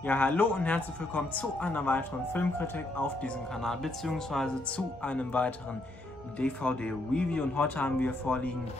Ja, hallo und herzlich willkommen zu einer weiteren Filmkritik auf diesem Kanal, beziehungsweise zu einem weiteren DVD-Review. Und heute haben wir vorliegen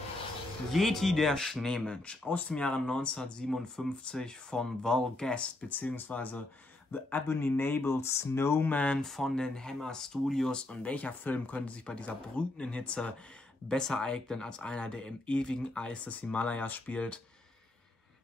Yeti der Schneemensch aus dem Jahre 1957 von Val Guest, beziehungsweise The Abominable Snowman von den Hammer Studios. Und welcher Film könnte sich bei dieser brütenden Hitze besser eignen als einer, der im ewigen Eis des Himalayas spielt?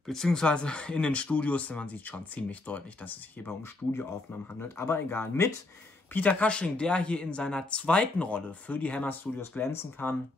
Beziehungsweise in den Studios, denn man sieht schon ziemlich deutlich, dass es sich hierbei um Studioaufnahmen handelt. Aber egal, mit Peter Cushing, der hier in seiner zweiten Rolle für die Hammer Studios glänzen kann.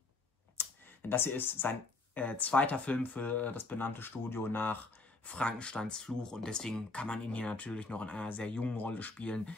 Denn das hier ist sein äh, zweiter Film für das benannte Studio nach Frankensteins Fluch und deswegen kann man ihn hier natürlich noch in einer sehr jungen Rolle spielen,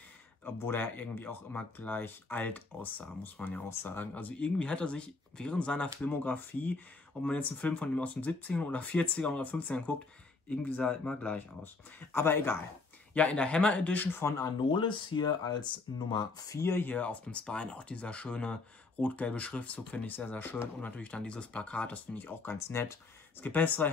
obwohl er irgendwie auch immer gleich alt aussah, muss man ja auch sagen. Also irgendwie hat er sich während seiner Filmografie, ob man jetzt einen Film von ihm aus den 70ern oder 40ern oder 50ern guckt, irgendwie sah er immer gleich aus. Aber egal. Ja, in der Hammer Edition von Arnolis hier als Nummer 4, hier auf dem Spine auch dieser schöne rot-gelbe Schriftzug, finde ich sehr, sehr schön. Und natürlich dann dieses Plakat, das finde ich auch ganz nett. Es gibt bessere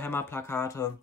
Hammer-Plakate,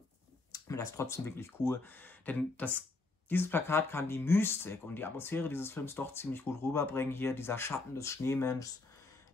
aber das ist trotzdem wirklich cool. Denn das, dieses Plakat kann die Mystik und die Atmosphäre dieses Films doch ziemlich gut rüberbringen. Hier dieser Schatten des Schneemenschs,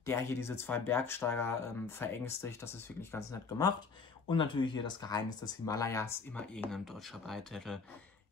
der hier diese zwei Bergsteiger ähm, verängstigt. Das ist wirklich ganz nett gemacht. Und natürlich hier das Geheimnis des Himalayas, immer irgendein deutscher Beititel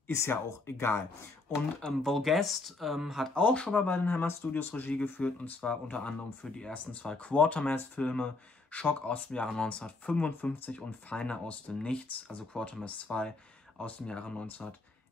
ist ja auch egal. Und ähm, Volgest ähm, hat auch schon mal bei den Hammer Studios Regie geführt und zwar unter anderem für die ersten zwei Quartermass-Filme, Schock aus dem Jahre 1955 und Feine aus dem Nichts, also Quartermass 2 aus dem Jahre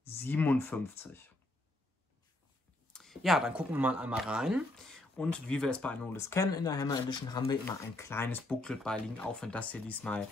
1957. Ja, dann gucken wir mal einmal rein. Und wie wir es bei Anolis kennen in der Hammer Edition, haben wir immer ein kleines Booklet beiliegen, auch wenn das hier diesmal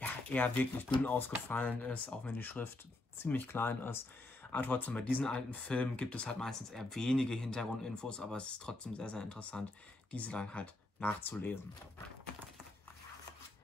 ja, eher wirklich dünn ausgefallen ist, auch wenn die Schrift ziemlich klein ist. Aber trotzdem, bei diesen alten Filmen gibt es halt meistens eher wenige Hintergrundinfos, aber es ist trotzdem sehr, sehr interessant, diese dann halt nachzulesen.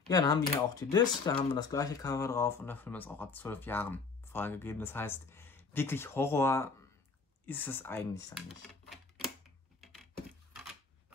Ja, dann haben wir hier auch die Disc, da haben wir das gleiche Cover drauf und der Film ist auch ab 12 Jahren vorgegeben. Das heißt, wirklich Horror ist es eigentlich dann nicht.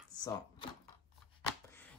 So.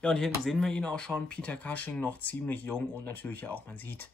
Ja, und hier hinten sehen wir ihn auch schon, Peter Cushing, noch ziemlich jung und natürlich auch, man sieht,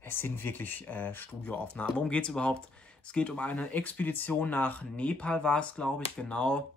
es sind wirklich äh, Studioaufnahmen. Worum geht es überhaupt? Es geht um eine Expedition nach Nepal, war es, glaube ich, genau,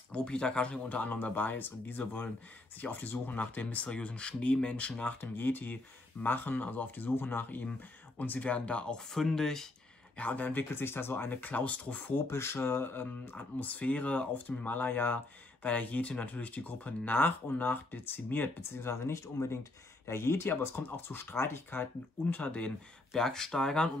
wo Peter Cushing unter anderem dabei ist. Und diese wollen sich auf die Suche nach dem mysteriösen Schneemenschen, nach dem Yeti machen, also auf die Suche nach ihm. Und sie werden da auch fündig. Ja, und dann entwickelt sich da so eine klaustrophobische ähm, Atmosphäre auf dem Himalaya, weil der Yeti natürlich die Gruppe nach und nach dezimiert, beziehungsweise nicht unbedingt der Yeti, aber es kommt auch zu Streitigkeiten unter den Bergsteigern und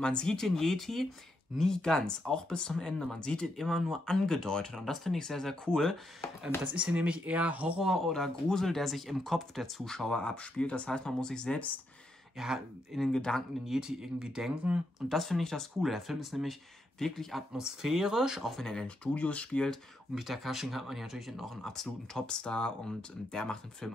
man sieht den Yeti nie ganz, auch bis zum Ende. Man sieht ihn immer nur angedeutet und das finde ich sehr, sehr cool. Ähm, das ist hier nämlich eher Horror oder Grusel, der sich im Kopf der Zuschauer abspielt. Das heißt, man muss sich selbst ja, in den Gedanken den Yeti irgendwie denken und das finde ich das Coole. Der Film ist nämlich wirklich atmosphärisch, auch wenn er in den Studios spielt. Und mit der Cushing hat man ja natürlich noch einen absoluten Topstar und ähm, der macht den Film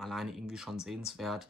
alleine irgendwie schon sehenswert.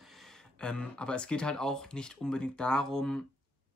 Ähm, aber es geht halt auch nicht unbedingt darum,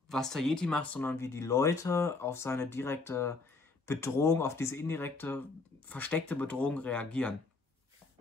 was der Yeti macht, sondern wie die Leute auf seine direkte Bedrohung, auf diese indirekte, versteckte Bedrohung reagieren.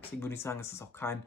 Deswegen würde ich sagen, es ist auch kein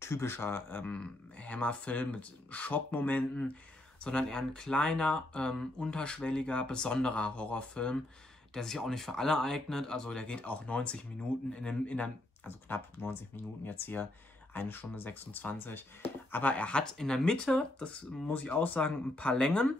typischer ähm, Hammer-Film mit Schockmomenten, sondern eher ein kleiner, ähm, unterschwelliger, besonderer Horrorfilm, der sich auch nicht für alle eignet. Also der geht auch 90 Minuten in einem, in einem also knapp 90 Minuten jetzt hier eine Stunde 26. Aber er hat in der Mitte, das muss ich auch sagen, ein paar Längen.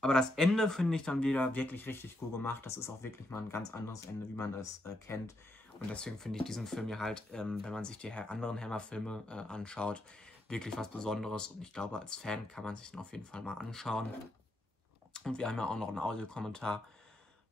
Aber das Ende finde ich dann wieder wirklich richtig cool gemacht. Das ist auch wirklich mal ein ganz anderes Ende, wie man das äh, kennt. Und deswegen finde ich diesen Film hier halt, ähm, wenn man sich die anderen Hammer-Filme äh, anschaut, wirklich was Besonderes. Und ich glaube, als Fan kann man sich den auf jeden Fall mal anschauen. Und wir haben ja auch noch einen Audiokommentar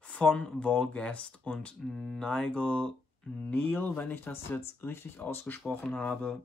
von Volgast und Nigel Neil, wenn ich das jetzt richtig ausgesprochen habe.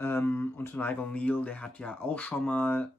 Ähm, und Nigel Neal, der hat ja auch schon mal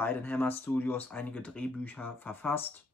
bei den Hammer Studios einige Drehbücher verfasst.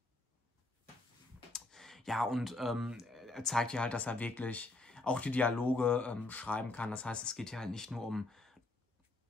Ja, und ähm, er zeigt ja halt, dass er wirklich auch die Dialoge ähm, schreiben kann. Das heißt, es geht hier halt nicht nur um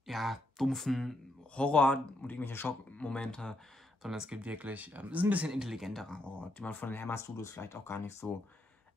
ja, dumpfen Horror und irgendwelche Schockmomente, sondern es gibt wirklich, ähm, es ist ein bisschen intelligenterer Horror, die man von den Hammer Studios vielleicht auch gar nicht so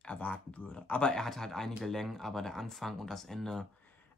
erwarten würde. Aber er hat halt einige Längen, aber der Anfang und das Ende,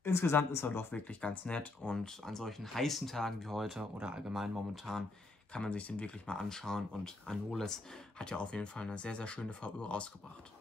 insgesamt ist er doch wirklich ganz nett und an solchen heißen Tagen wie heute oder allgemein momentan kann man sich den wirklich mal anschauen. Und Anoles hat ja auf jeden Fall eine sehr, sehr schöne VÖ rausgebracht.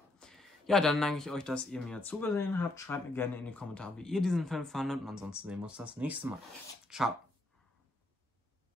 Ja, dann danke ich euch, dass ihr mir zugesehen habt. Schreibt mir gerne in die Kommentare, wie ihr diesen Film fandet. Und ansonsten sehen wir uns das nächste Mal. Ciao.